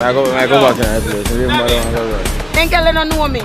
I go, I go back to that place. Remember, don't go back. Them girl don't know me.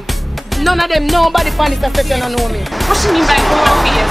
None of them, nobody from this estate don't know me. What she mean by go up here?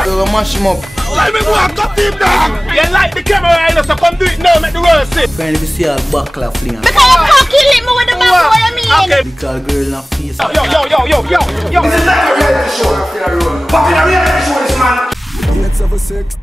So we mash him up. Let me go and cut him down. You like the camera, you know, so come do it now, make the world see. Friend, if you see a buckler fling, Because you can't kill him with the back, what you mean? Okay. because girl not face. Yo, yo, yo, yo, yo, yo. This is not a reality show. Fucking a reality show, this man. Let's have a sex.